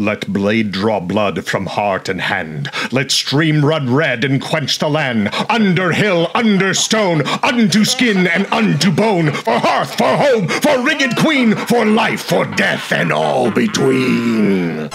Let blade draw blood from heart and hand. Let stream run red and quench the land. Under hill, under stone, unto skin and unto bone. For hearth, for home, for ringed queen, for life, for death, and all between.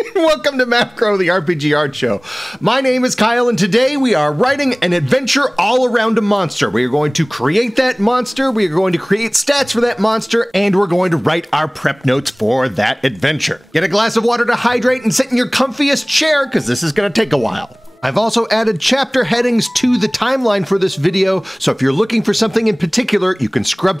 Welcome to Map Crow, the RPG Art Show. My name is Kyle, and today we are writing an adventure all around a monster. We are going to create that monster, we are going to create stats for that monster, and we're going to write our prep notes for that adventure. Get a glass of water to hydrate and sit in your comfiest chair, because this is going to take a while. I've also added chapter headings to the timeline for this video, so if you're looking for something in particular, you can scrub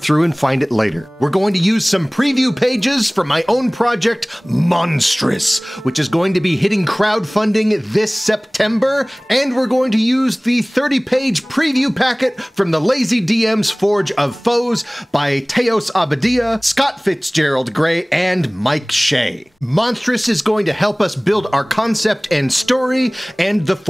through and find it later. We're going to use some preview pages from my own project, Monstrous, which is going to be hitting crowdfunding this September, and we're going to use the 30-page preview packet from the Lazy DM's Forge of Foes by Teos Abadia, Scott Fitzgerald Gray, and Mike Shea. Monstrous is going to help us build our concept and story, and the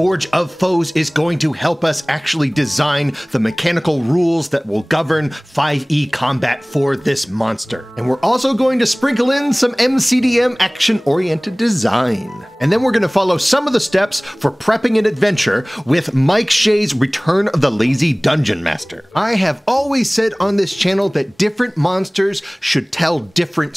Forge of Foes is going to help us actually design the mechanical rules that will govern 5e combat for this monster. And we're also going to sprinkle in some MCDM action-oriented design. And then we're going to follow some of the steps for prepping an adventure with Mike Shea's Return of the Lazy Dungeon Master. I have always said on this channel that different monsters should tell different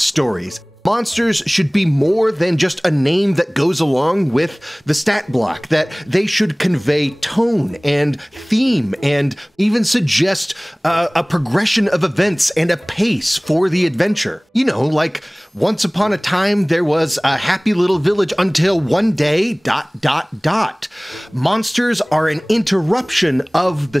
stories. Monsters should be more than just a name that goes along with the stat block, that they should convey tone and theme and even suggest uh, a progression of events and a pace for the adventure. You know, like once upon a time there was a happy little village until one day, dot, dot, dot. Monsters are an interruption of the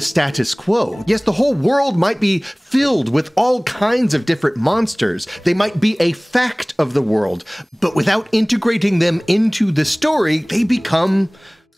status quo. Yes, the whole world might be filled with all kinds of different monsters. They might be a fact of the world, but without integrating them into the story, they become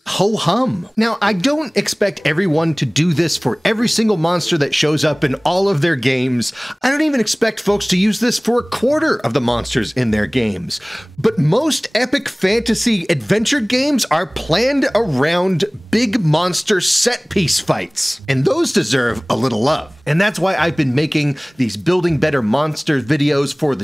ho hum. Now, I don't expect everyone to do this for every single monster that shows up in all of their games. I don't even expect folks to use this for a quarter of the monsters in their games. But most epic fantasy adventure games are planned around big monster set piece fights, and those deserve a little love. And that's why I've been making these building better monsters videos for the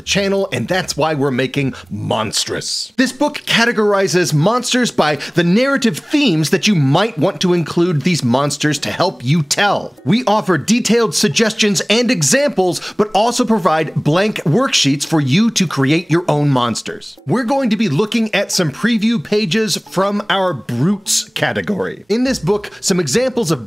channel, and that's why we're making Monstrous. This book categorizes monsters by the narrative themes that you might want to include these monsters to help you tell. We offer detailed suggestions and examples, but also provide blank worksheets for you to create your own monsters. We're going to be looking at some preview pages from our Brutes category. In this book, some examples of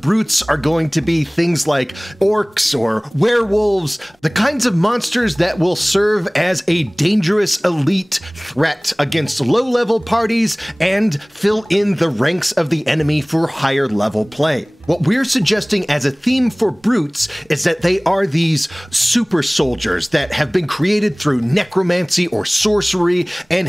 Brutes are going to be things like orcs, or werewolves, the kinds of monsters that will serve as a dangerous elite threat against low level parties and fill in the ranks of the enemy for higher level play. What we're suggesting as a theme for Brutes is that they are these super soldiers that have been created through necromancy or sorcery and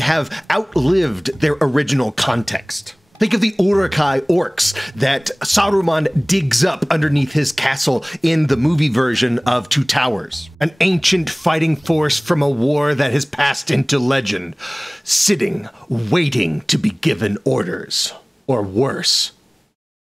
have outlived their original context. Think of the Uruk-hai orcs that Saruman digs up underneath his castle in the movie version of Two Towers. An ancient fighting force from a war that has passed into legend, sitting, waiting to be given orders. Or worse,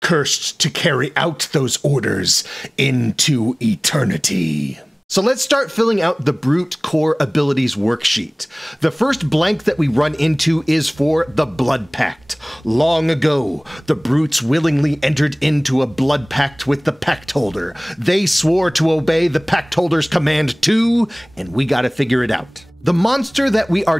cursed to carry out those orders into eternity. So let's start filling out the Brute Core Abilities worksheet. The first blank that we run into is for the Blood Pact. Long ago, the Brutes willingly entered into a blood pact with the Pact Holder. They swore to obey the Pact Holder's command too, and we gotta figure it out. The monster that we are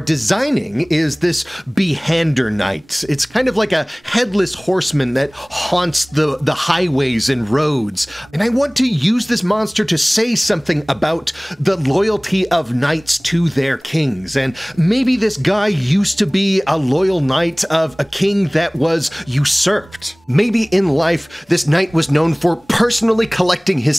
designing is this Behander Knight. It's kind of like a headless horseman that haunts the, the highways and roads. And I want to use this monster to say something about the loyalty of knights to their kings. And maybe this guy used to be a loyal knight of a king that was usurped. Maybe in life, this knight was known for personally collecting his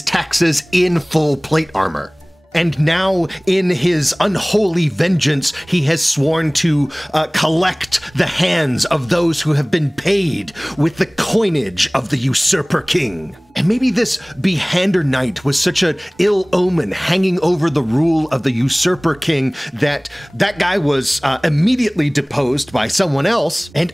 taxes in full plate armor. And now, in his unholy vengeance, he has sworn to uh, collect the hands of those who have been paid with the coinage of the usurper king. And maybe this Behander Knight was such an ill omen hanging over the rule of the usurper king that that guy was uh, immediately deposed by someone else, and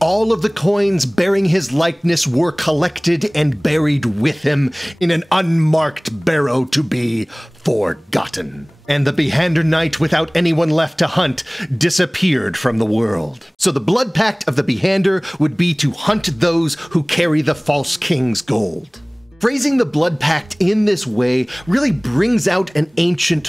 all of the coins bearing his likeness were collected and buried with him in an unmarked barrow to be forgotten. And the Behander Knight, without anyone left to hunt, disappeared from the world. So the blood pact of the Behander would be to hunt those who carry the false king's gold. Phrasing the Blood Pact in this way really brings out an ancient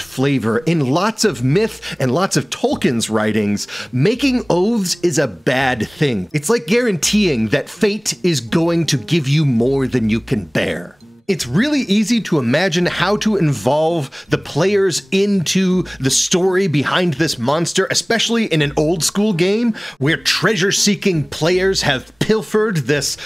flavor in lots of myth and lots of Tolkien's writings. Making oaths is a bad thing. It's like guaranteeing that fate is going to give you more than you can bear it's really easy to imagine how to involve the players into the story behind this monster, especially in an old school game where treasure seeking players have pilfered this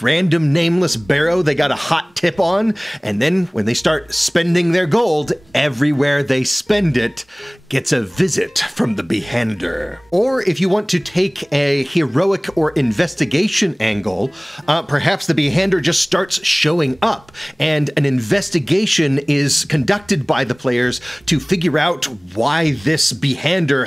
random nameless barrow they got a hot tip on, and then when they start spending their gold, everywhere they spend it gets a visit from the Behander. Or if you want to take a heroic or investigation angle, uh, perhaps the Behander just starts showing up, and an investigation is conducted by the players to figure out why this Behander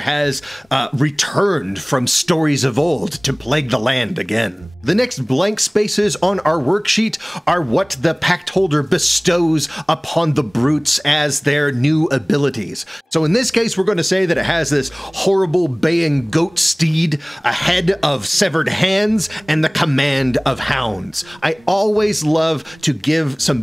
has uh, returned from stories of old to plague the land again. The next blank spaces on our worksheet are what the pact holder bestows upon the brutes as their new abilities. So in this case, we're going to say that it has this horrible baying goat steed, a head of severed hands, and the command of hounds. I always love to give some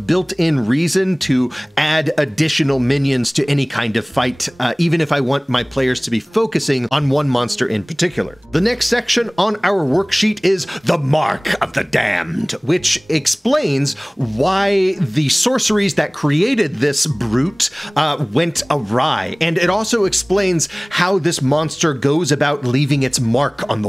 built-in reason to add additional minions to any kind of fight, uh, even if I want my players to be focusing on one monster in particular. The next section on our worksheet is the Mark of the Damned, which explains why the sorceries that created this brute uh, went awry. And it also explains how this monster goes about leaving its mark on the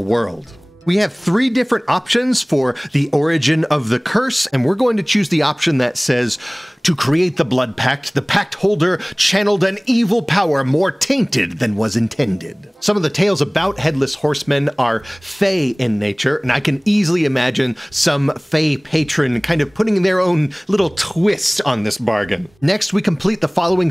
world. We have three different options for the origin of the curse, and we're going to choose the option that says to create the blood pact, the pact holder channeled an evil power more tainted than was intended. Some of the tales about headless horsemen are fey in nature, and I can easily imagine some fey patron kind of putting their own little twist on this bargain. Next, we complete the following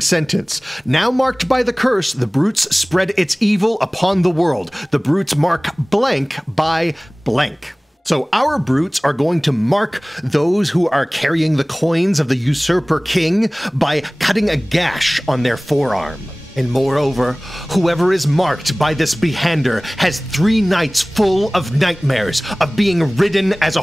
sentence. Now marked by the curse, the brutes spread its evil upon the world. The brutes mark blank by blank. So our brutes are going to mark those who are carrying the coins of the usurper king by cutting a gash on their forearm. And moreover, whoever is marked by this behander has three nights full of nightmares of being ridden as a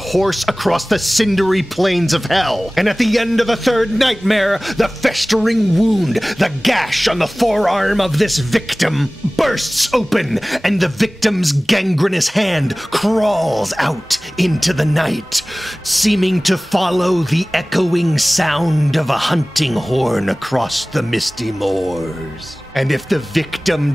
horse across the cindery plains of hell. And at the end of the third nightmare, the festering wound, the gash on the forearm of this victim, bursts open, and the victim's gangrenous hand crawls out into the night, seeming to follow the echoing sound of a hunting horn across the misty moors. And if the victim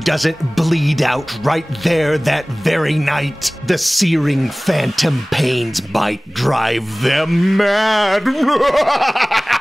doesn't bleed out right there that very night, the searing phantom pains might drive them mad.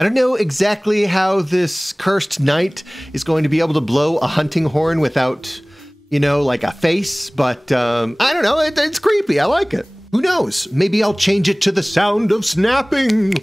I don't know exactly how this cursed knight is going to be able to blow a hunting horn without, you know, like a face, but um, I don't know. It, it's creepy. I like it. Who knows? Maybe I'll change it to the sound of snapping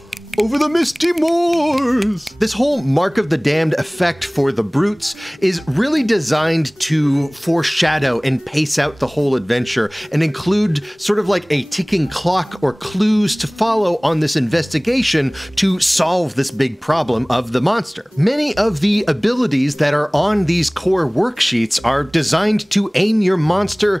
over the misty moors. This whole Mark of the Damned effect for the brutes is really designed to foreshadow and pace out the whole adventure and include sort of like a ticking clock or clues to follow on this investigation to solve this big problem of the monster. Many of the abilities that are on these core worksheets are designed to aim your monster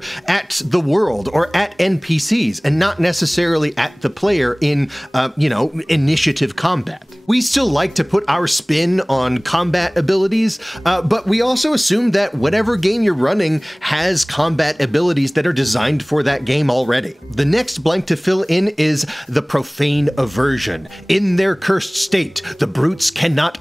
at the world or at NPCs and not necessarily at the player in, uh, you know, initiative initiative combat. We still like to put our spin on combat abilities, uh, but we also assume that whatever game you're running has combat abilities that are designed for that game already. The next blank to fill in is the profane aversion. In their cursed state, the brutes cannot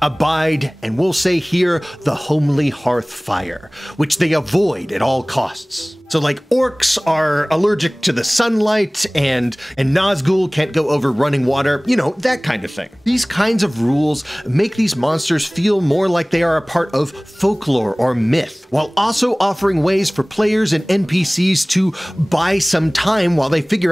abide, and we'll say here, the homely hearth fire, which they avoid at all costs. So like orcs are allergic to the sunlight and and Nazgul can't go over running water, you know, that kind of thing. These kinds of rules make these monsters feel more like they are a part of folklore or myth, while also offering ways for players and NPCs to buy some time while they figure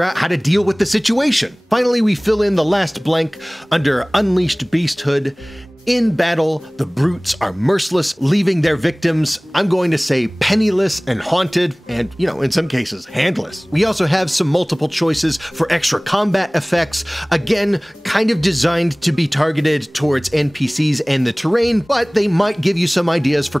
out how to deal with the situation. Finally, we fill in the last blank under Unleashed Beasthood in battle, the brutes are merciless, leaving their victims, I'm going to say penniless and haunted, and, you know, in some cases, handless. We also have some multiple choices for extra combat effects, again, kind of designed to be targeted towards NPCs and the terrain, but they might give you some ideas for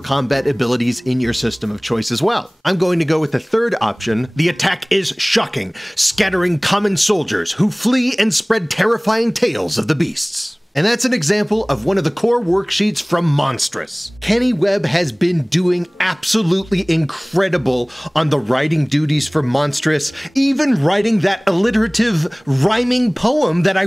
combat abilities in your system of choice as well. I'm going to go with the third option. The attack is shocking, scattering common soldiers who flee and spread terrifying tales of the beasts. And that's an example of one of the core worksheets from Monstrous. Kenny Webb has been doing absolutely incredible on the writing duties for Monstrous, even writing that alliterative rhyming poem that I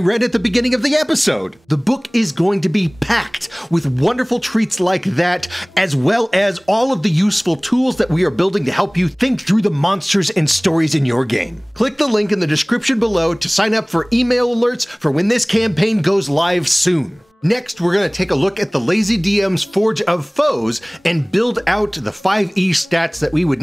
read at the beginning of the episode. The book is going to be packed with wonderful treats like that, as well as all of the useful tools that we are building to help you think through the monsters and stories in your game. Click the link in the description below to sign up for email alerts for when this campaign goes live soon. Next, we're going to take a look at the Lazy DM's Forge of Foes and build out the 5e stats that we would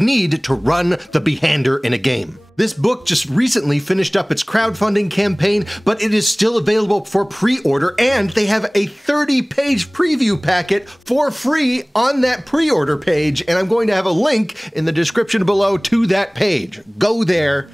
need to run the Behander in a game. This book just recently finished up its crowdfunding campaign, but it is still available for pre order, and they have a 30 page preview packet for free on that pre order page. And I'm going to have a link in the description below to that page. Go there,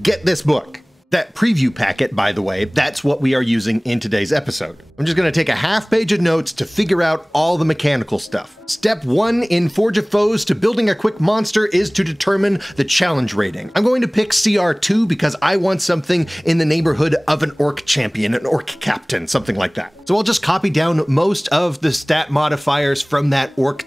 get this book. That preview packet, by the way, that's what we are using in today's episode. I'm just going to take a half page of notes to figure out all the mechanical stuff. Step one in Forge of Foes to building a quick monster is to determine the challenge rating. I'm going to pick CR2 because I want something in the neighborhood of an orc champion, an orc captain, something like that. So I'll just copy down most of the stat modifiers from that orc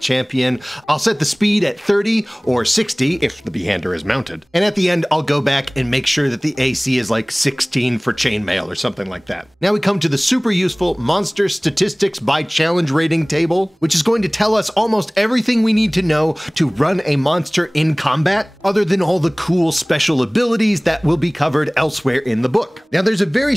champion. I'll set the speed at 30 or 60 if the behander is mounted. And at the end, I'll go back and make sure that the AC is like 16 for chainmail or something like that. Now we come to the super useful monster statistics by challenge rating table, which is going to tell us almost everything we need to know to run a monster in combat, other than all the cool special abilities that will be covered elsewhere in the book. Now, there's a very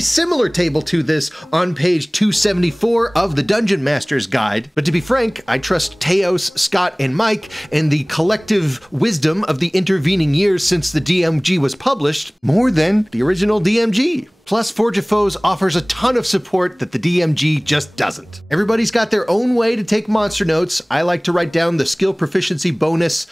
similar table to this on page 274 of the Dungeon Master's Guide, but to be frank, I trust Teos, Scott, and Mike and the collective wisdom of the intervening years since the DMG was published more than the original DMG. Plus, Forge of Foes offers a ton of support that the DMG just doesn't. Everybody's got their own way to take monster notes. I like to write down the skill proficiency bonus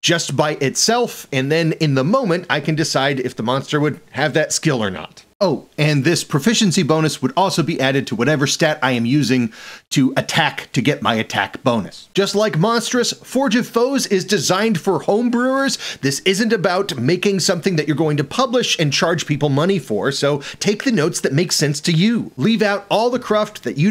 just by itself, and then in the moment, I can decide if the monster would have that skill or not. Oh, and this proficiency bonus would also be added to whatever stat I am using to attack to get my attack bonus. Just like Monstrous, Forge of Foes is designed for homebrewers. This isn't about making something that you're going to publish and charge people money for, so take the notes that make sense to you. Leave out all the cruft that you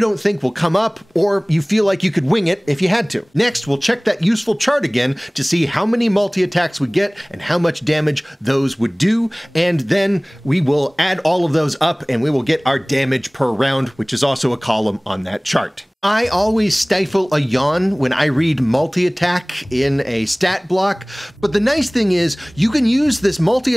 don't think will come up or you feel like you could wing it if you had to. Next, we'll check that useful chart again to see how many multi-attacks we get and how much damage those would do, and then we will add all all of those up and we will get our damage per round, which is also a column on that chart. I always stifle a yawn when I read multi attack in a stat block, but the nice thing is you can use this multi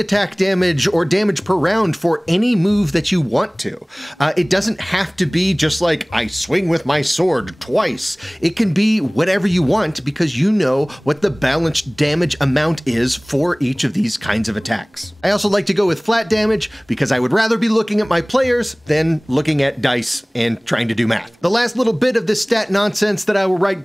attack damage or damage per round for any move that you want to. Uh, it doesn't have to be just like I swing with my sword twice. It can be whatever you want because you know what the balanced damage amount is for each of these kinds of attacks. I also like to go with flat damage because I would rather be looking at my players than looking at dice and trying to do math. The last little bit of this stat nonsense that I will write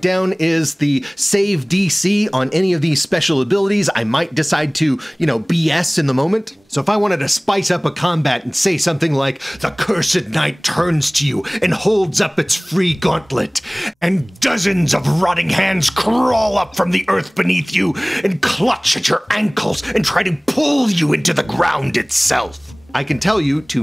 down is the save DC on any of these special abilities. I might decide to, you know, BS in the moment. So if I wanted to spice up a combat and say something like, the cursed knight turns to you and holds up its free gauntlet, and dozens of rotting hands crawl up from the earth beneath you and clutch at your ankles and try to pull you into the ground itself. I can tell you to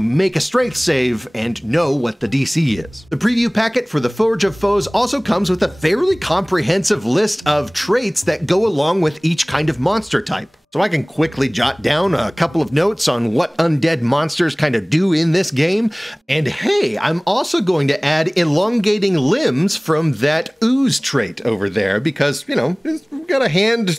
make a strength save and know what the DC is. The preview packet for the Forge of Foes also comes with a fairly comprehensive list of traits that go along with each kind of monster type. So I can quickly jot down a couple of notes on what undead monsters kind of do in this game. And hey, I'm also going to add elongating limbs from that ooze trait over there because, you know, it's got a hand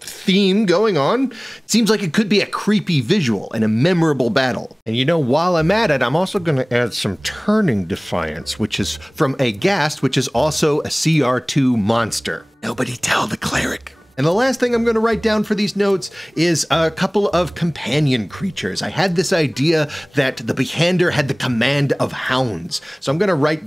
theme going on. It seems like it could be a creepy visual and a memorable battle. And you know, while I'm at it, I'm also going to add some Turning Defiance, which is from a Ghast, which is also a CR2 monster. Nobody tell the cleric. And the last thing I'm going to write down for these notes is a couple of companion creatures. I had this idea that the Behander had the command of hounds. So I'm going to write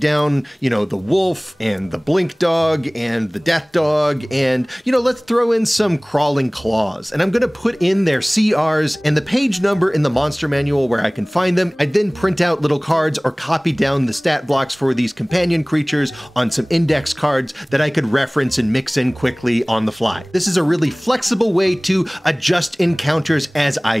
down, you know, the wolf and the blink dog and the death dog and, you know, let's throw in some crawling claws. And I'm going to put in their CRs and the page number in the monster manual where I can find them. I then print out little cards or copy down the stat blocks for these companion creatures on some index cards that I could reference and mix in quickly on the fly. This is a really flexible way to adjust encounters as I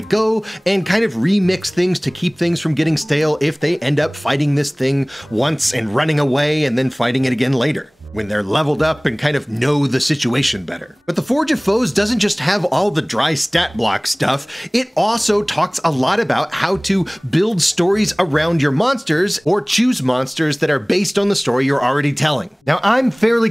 go and kind of remix things to keep things from getting stale if they end up fighting this thing once and running away and then fighting it again later when they're leveled up and kind of know the situation better. But the Forge of Foes doesn't just have all the dry stat block stuff, it also talks a lot about how to build stories around your monsters or choose monsters that are based on the story you're already telling. Now, I'm fairly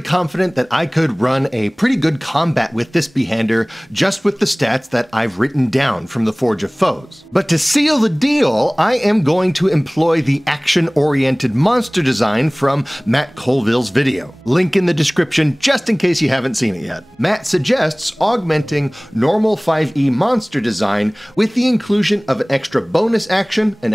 confident that I could run a pretty good combat with this Behander just with the stats that I've written down from the Forge of Foes. But to seal the deal, I am going to employ the action-oriented monster design from Matt Colville's video link in the description just in case you haven't seen it yet. Matt suggests augmenting normal 5e monster design with the inclusion of an extra bonus action, an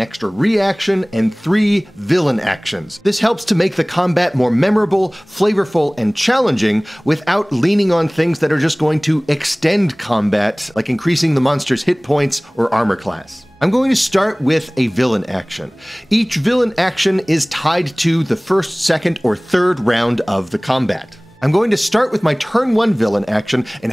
extra reaction, and three villain actions. This helps to make the combat more memorable, flavorful, and challenging without leaning on things that are just going to extend combat, like increasing the monster's hit points or armor class. I'm going to start with a villain action. Each villain action is tied to the first, second, or third round of the combat. I'm going to start with my turn one villain action and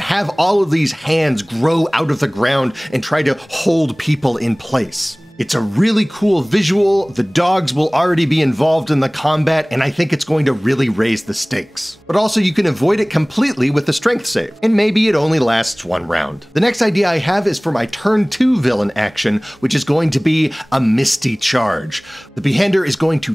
have all of these hands grow out of the ground and try to hold people in place. It's a really cool visual. The dogs will already be involved in the combat, and I think it's going to really raise the stakes. But also, you can avoid it completely with the strength save, and maybe it only lasts one round. The next idea I have is for my turn two villain action, which is going to be a misty charge. The Behander is going to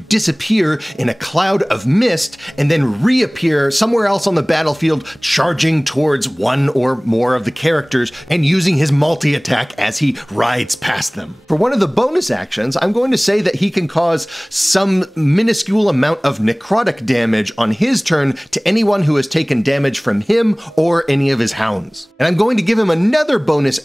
disappear in a cloud of mist and then reappear somewhere else on the battlefield, charging towards one or more of the characters and using his multi attack as he rides past them. For one of the bonus actions, I'm going to say that he can cause some minuscule amount of necrotic damage on his turn to anyone who has taken damage from him or any of his hounds. And I'm going to give him another bonus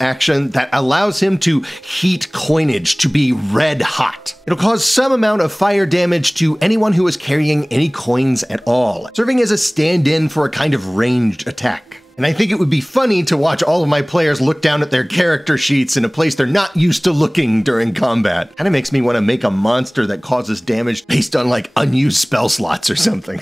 action that allows him to heat coinage to be red hot. It'll cause some amount of fire damage to anyone who is carrying any coins at all, serving as a stand in for a kind of ranged attack. And I think it would be funny to watch all of my players look down at their character sheets in a place they're not used to looking during combat. Kind of makes me want to make a monster that causes damage based on like unused spell slots or something.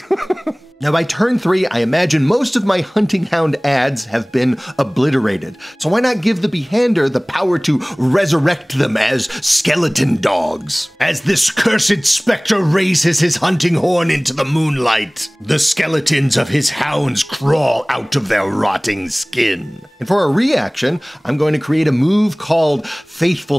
Now, by turn three, I imagine most of my Hunting Hound ads have been obliterated. So why not give the Behander the power to resurrect them as skeleton dogs? As this cursed spectre raises his hunting horn into the moonlight, the skeletons of his hounds crawl out of their rotting skin. And for a reaction, I'm going to create a move called Faithful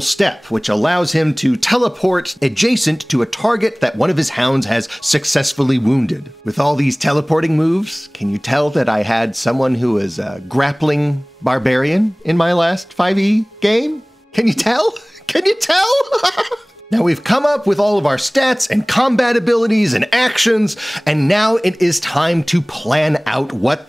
Step, which allows him to teleport adjacent to a target that one of his hounds has successfully wounded. With all these teleporting moves, can you tell that I had someone who was a grappling barbarian in my last 5e game? Can you tell? Can you tell? Now we've come up with all of our stats and combat abilities and actions, and now it is time to plan out what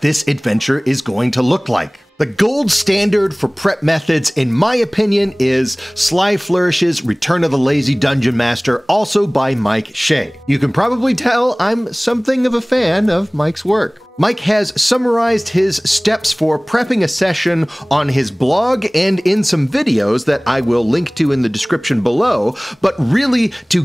this adventure is going to look like. The gold standard for prep methods, in my opinion, is Sly Flourish's Return of the Lazy Dungeon Master, also by Mike Shea. You can probably tell I'm something of a fan of Mike's work. Mike has summarized his steps for prepping a session on his blog and in some videos that I will link to in the description below. But really, to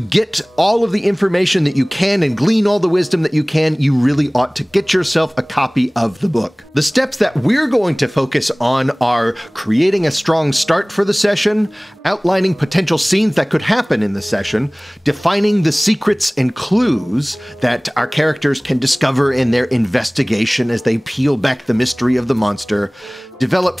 get all of the information that you can and glean all the wisdom that you can, you really ought to get yourself a copy of the book. The steps that we're going to focus on are creating a strong start for the session, outlining potential scenes that could happen in the session, defining the secrets and clues that our characters can discover in their investigation investigation as they peel back the mystery of the monster, develop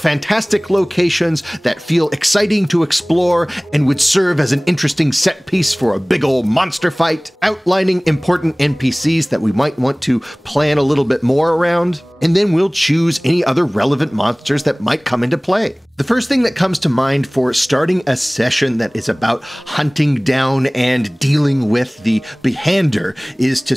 fantastic locations that feel exciting to explore and would serve as an interesting set piece for a big old monster fight, outlining important NPCs that we might want to plan a little bit more around, and then we'll choose any other relevant monsters that might come into play. The first thing that comes to mind for starting a session that is about hunting down and dealing with the Behander is to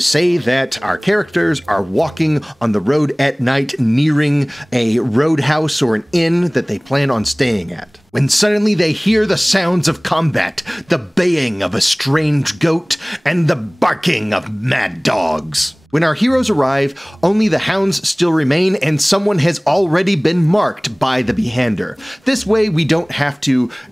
say that our characters are walking on the road at night nearing a roadhouse or an inn that they plan on staying at. When suddenly they hear the sounds of combat, the baying of a strange goat, and the barking of mad dogs. When our heroes arrive, only the hounds still remain, and someone has already been marked by the Behander. This way, we don't have to,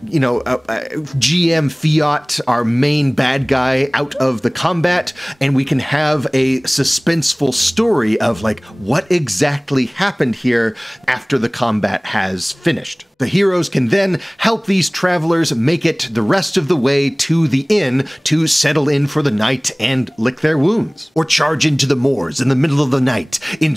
you know, uh, uh, GM Fiat, our main bad guy, out of the combat, and we can have a suspenseful story of, like, what exactly happened here after the combat has finished. The heroes can then help these travelers make it the rest of the way to the inn to settle in for the night and lick their wounds, or charge into the moors in the middle of the knight in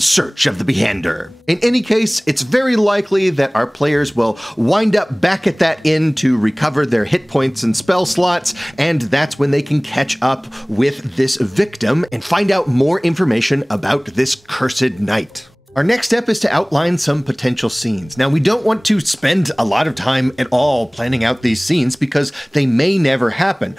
search of the Behander. In any case, it's very likely that our players will wind up back at that inn to recover their hit points and spell slots, and that's when they can catch up with this victim and find out more information about this cursed night. Our next step is to outline some potential scenes. Now, we don't want to spend a lot of time at all planning out these scenes because they may never happen,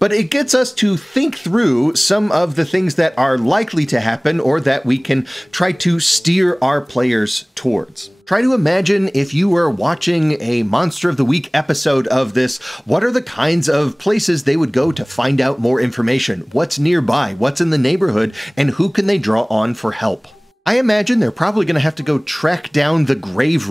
but it gets us to think through some of the things that are likely to happen or that we can try to steer our players towards. Try to imagine if you were watching a Monster of the Week episode of this, what are the kinds of places they would go to find out more information? What's nearby? What's in the neighborhood? And who can they draw on for help? I imagine they're probably going to have to go track down the grave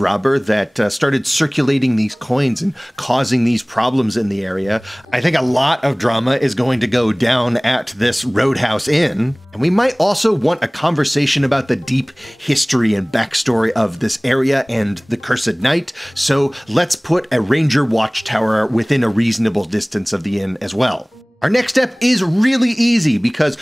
robber that uh, started circulating these coins and causing these problems in the area. I think a lot of drama is going to go down at this Roadhouse Inn. And we might also want a conversation about the deep history and backstory of this area and the Cursed Knight. So let's put a ranger watchtower within a reasonable distance of the inn as well. Our next step is really easy because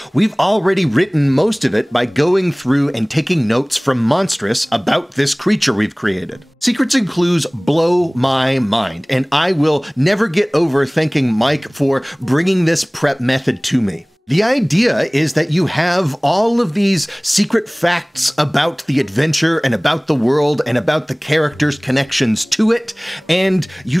we've already written most of it by going through and taking notes from Monstrous about this creature we've created. Secrets and clues blow my mind, and I will never get over thanking Mike for bringing this prep method to me. The idea is that you have all of these secret facts about the adventure and about the world and about the characters' connections to it, and you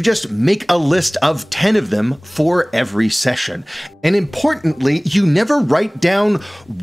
just make a list of 10 of them for every session. And importantly, you never write down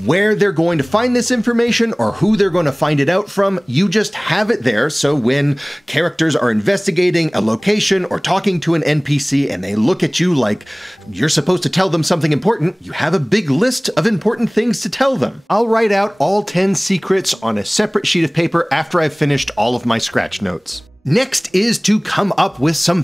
where they're going to find this information or who they're going to find it out from. You just have it there so when characters are investigating a location or talking to an NPC and they look at you like you're supposed to tell them something important, you have a big list of important things to tell them. I'll write out all 10 secrets on a separate sheet of paper after I've finished all of my scratch notes. Next is to come up with some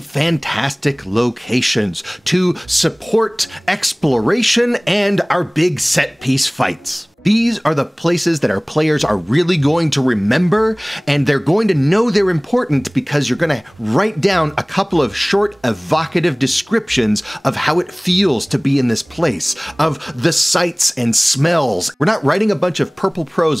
fantastic locations to support exploration and our big set piece fights. These are the places that our players are really going to remember, and they're going to know they're important because you're going to write down a couple of short, evocative descriptions of how it feels to be in this place, of the sights and smells. We're not writing a bunch of Purple Prose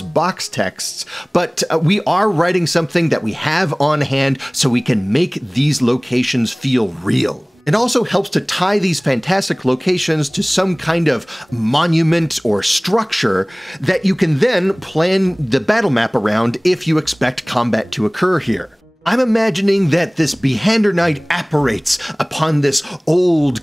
box texts, but uh, we are writing something that we have on hand so we can make these locations feel real. It also helps to tie these fantastic locations to some kind of monument or structure that you can then plan the battle map around if you expect combat to occur here. I'm imagining that this Behander Knight apparates upon this old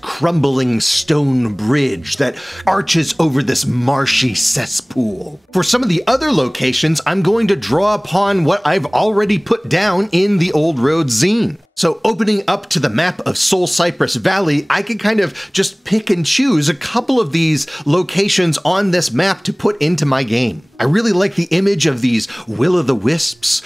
crumbling stone bridge that arches over this marshy cesspool. For some of the other locations, I'm going to draw upon what I've already put down in the Old Road zine. So opening up to the map of Soul Cypress Valley, I can kind of just pick and choose a couple of these locations on this map to put into my game. I really like the image of these will-o'-the-wisps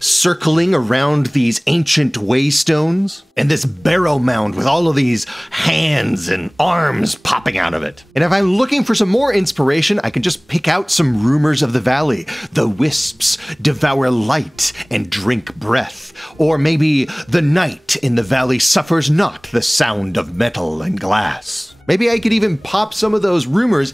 circling around these ancient waystones, and this barrow mound with all of these hands and arms popping out of it. And if I'm looking for some more inspiration, I can just pick out some rumors of the valley. The wisps devour light and drink breath. Or maybe the night in the valley suffers not the sound of metal and glass. Maybe I could even pop some of those rumors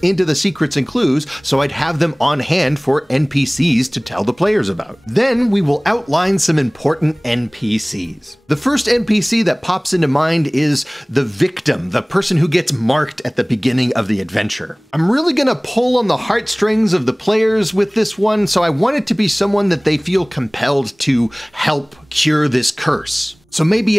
into the secrets and clues so I'd have them on hand for NPCs to tell the players about. Then we will outline some important NPCs. The first NPC that pops into mind is the victim, the person who gets marked at the beginning of the adventure. I'm really going to pull on the heartstrings of the players with this one, so I want it to be someone that they feel compelled to help cure this curse. So maybe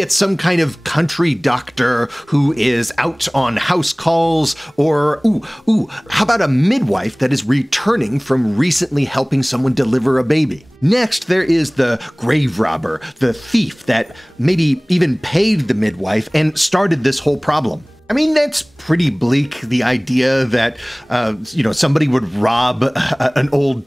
it's some kind of country doctor who is out on house calls, or ooh, ooh, how about a midwife that is returning from recently helping someone deliver a baby? Next, there is the grave robber, the thief that maybe even paid the midwife and started this whole problem. I mean, that's pretty bleak. The idea that uh, you know somebody would rob a, an old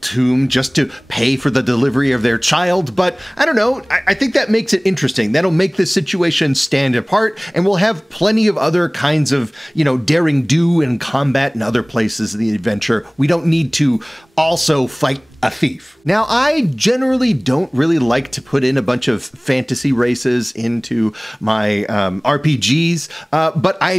tomb just to pay for the delivery of their child, but I don't know. I, I think that makes it interesting. That'll make this situation stand apart, and we'll have plenty of other kinds of you know daring do and combat in other places in the adventure. We don't need to also fight a thief. Now, I generally don't really like to put in a bunch of fantasy races into my um, RPGs, uh, but I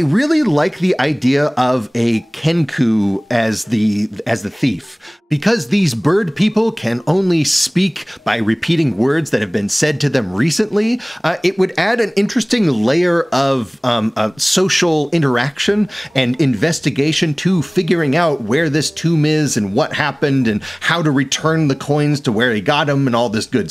really like the idea of a Kenku as the as the thief. Because these bird people can only speak by repeating words that have been said to them recently, uh, it would add an interesting layer of um, uh, social interaction and investigation to figuring out where this tomb is and what happened and how to return the coins to where he got them and all this good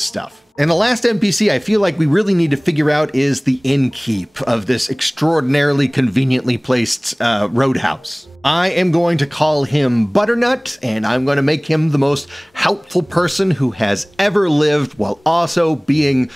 stuff. And the last NPC I feel like we really need to figure out is the innkeep of this extraordinarily conveniently placed uh, roadhouse. I am going to call him Butternut, and I'm going to make him the most helpful person who has ever lived while also being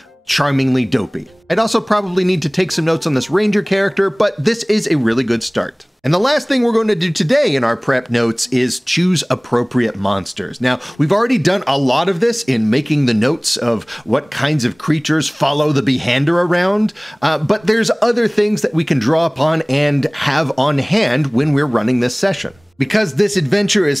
charmingly dopey. I'd also probably need to take some notes on this ranger character, but this is a really good start. And the last thing we're going to do today in our prep notes is choose appropriate monsters. Now, we've already done a lot of this in making the notes of what kinds of creatures follow the behander around, uh, but there's other things that we can draw upon and have on hand when we're running this session. Because this adventure is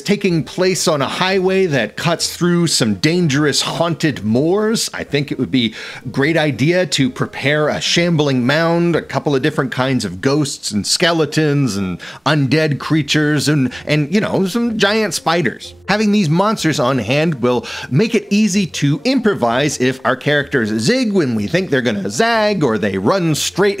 taking place on a highway that cuts through some dangerous haunted moors, I think it would be a great idea to prepare a shambling mound, a couple of different kinds of ghosts and skeletons and undead creatures and and you know, some giant spiders. Having these monsters on hand will make it easy to improvise if our characters zig when we think they're to zag or they run straight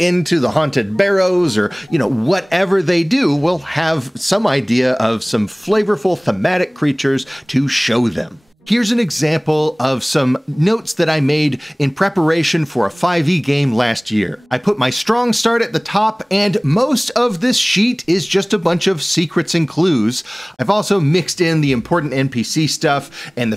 into the haunted barrows or you know, whatever they do, we'll have some idea of some flavorful thematic creatures to show them. Here's an example of some notes that I made in preparation for a 5e game last year. I put my strong start at the top, and most of this sheet is just a bunch of secrets and clues. I've also mixed in the important NPC stuff and the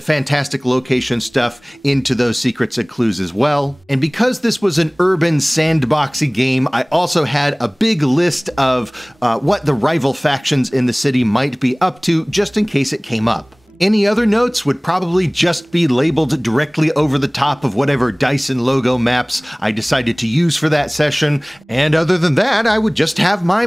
fantastic location stuff into those secrets and clues as well. And because this was an urban sandboxy game, I also had a big list of uh, what the rival factions in the city might be up to, just in case it came up. Any other notes would probably just be labeled directly over the top of whatever Dyson Logos maps I decided to use for that session, and other than that, I would just have my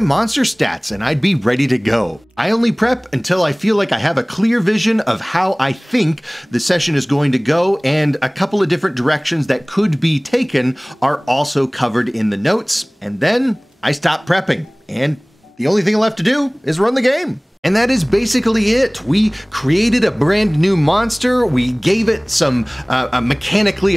monster stats and I'd be ready to go. I only prep until I feel like I have a clear vision of how I think the session is going to go, and a couple of different directions that could be taken are also covered in the notes, and then I stop prepping, and the only thing left to do is run the game. And that is basically it. We created a brand new monster, we gave it some uh, mechanically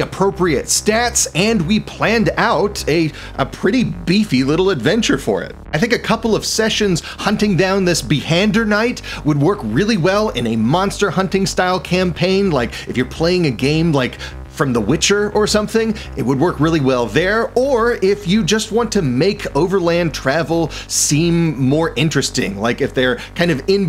appropriate stats, and we planned out a, a pretty beefy little adventure for it. I think a couple of sessions hunting down this Behander Knight would work really well in a monster hunting style campaign. Like if you're playing a game like from The Witcher or something, it would work really well there. Or if you just want to make overland travel seem more interesting, like if they're kind of in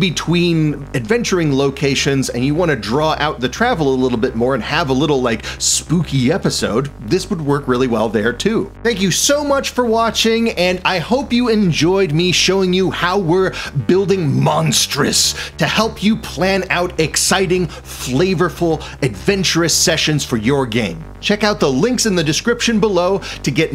between adventuring locations and you want to draw out the travel a little bit more and have a little like spooky episode, this would work really well there too. Thank you so much for watching, and I hope you enjoyed me showing you how we're building Monstrous to help you plan out exciting, flavorful, adventurous sessions for your your game. Check out the links in the description below to get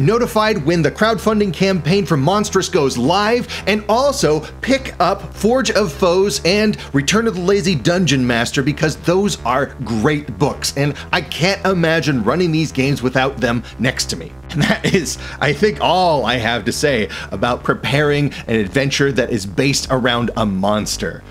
notified when the crowdfunding campaign for Monstrous goes live, and also pick up Forge of Foes and Return of the Lazy Dungeon Master because those are great books, and I can't imagine running these games without them next to me. And that is, I think, all I have to say about preparing an adventure that is based around a monster.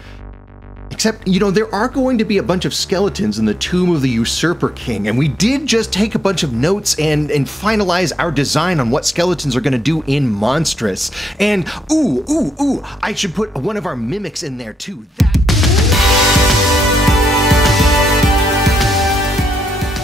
Except, you know, there are going to be a bunch of skeletons in the tomb of the Usurper King, and we did just take a bunch of notes and, and finalize our design on what skeletons are going to do in Monstrous. And, ooh, ooh, ooh, I should put one of our mimics in there too. That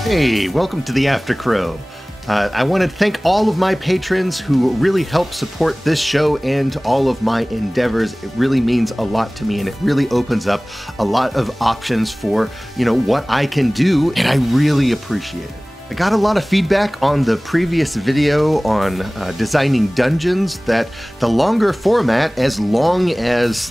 Hey, welcome to the After Crow. Uh, I want to thank all of my patrons who really help support this show and all of my endeavors. It really means a lot to me and it really opens up a lot of options for, you know, what I can do and I really appreciate it. I got a lot of feedback on the previous video on uh, designing dungeons that the longer format, as long as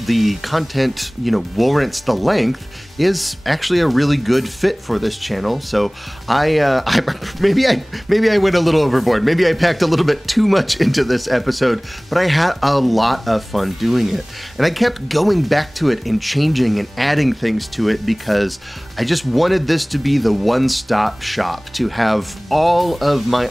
the content, you know, warrants the length, is actually a really good fit for this channel. So I, uh, I maybe I maybe I went a little overboard. Maybe I packed a little bit too much into this episode, but I had a lot of fun doing it. And I kept going back to it and changing and adding things to it because I just wanted this to be the one-stop shop to have all of my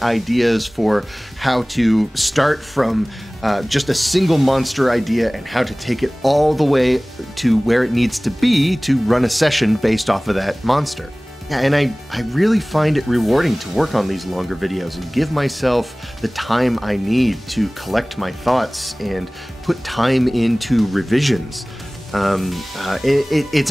ideas for how to start from uh, just a single monster idea and how to take it all the way to where it needs to be to run a session based off of that monster. And I, I really find it rewarding to work on these longer videos and give myself the time I need to collect my thoughts and put time into revisions. Um, uh, it, it, it's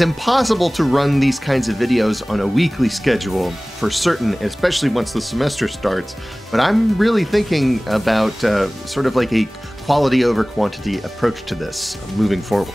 impossible to run these kinds of videos on a weekly schedule for certain, especially once the semester starts. But I'm really thinking about uh, sort of like a quality over quantity approach to this moving forward.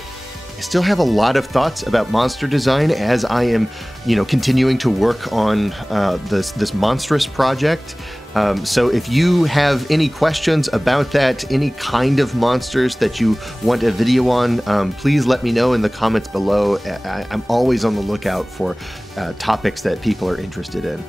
I still have a lot of thoughts about monster design as I am, you know, continuing to work on uh, this this monstrous project. Um, so if you have any questions about that, any kind of monsters that you want a video on, um, please let me know in the comments below. I, am always on the lookout for uh, topics that people are interested in.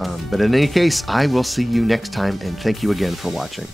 Um, but in any case, I will see you next time, and thank you again for watching.